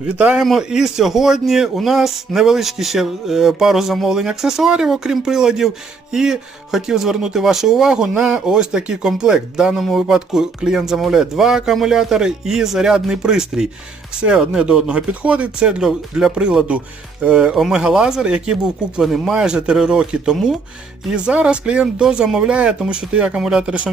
Вітаємо! І сьогодні у нас невеличкі ще е, пару замовлень аксесуарів, окрім приладів. І хотів звернути вашу увагу на ось такий комплект. В даному випадку клієнт замовляє два акумулятори і зарядний пристрій. Все одне до одного підходить. Це для, для приладу е, Omega Laser, який був куплений майже 3 роки тому. І зараз клієнт дозамовляє, тому що ті акумулятори, що в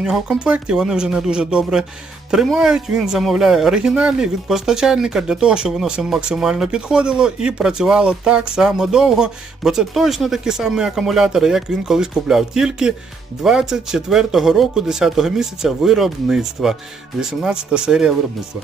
нього в комплекті, вони вже не дуже добре тримають. Він замовляє оригінальні від постачальника для того, щоб воно максимально підходило і працювало так само довго, бо це точно такі самі акумулятори, як він колись купляв. Тільки 24-го року, 10-го місяця виробництва. 18 серія виробництва.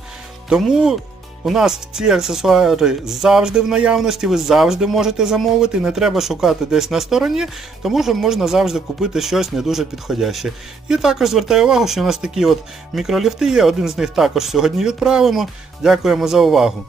Тому у нас ці аксесуари завжди в наявності, ви завжди можете замовити, не треба шукати десь на стороні, тому що можна завжди купити щось не дуже підходяще. І також звертаю увагу, що у нас такі от мікроліфти є, один з них також сьогодні відправимо. Дякуємо за увагу.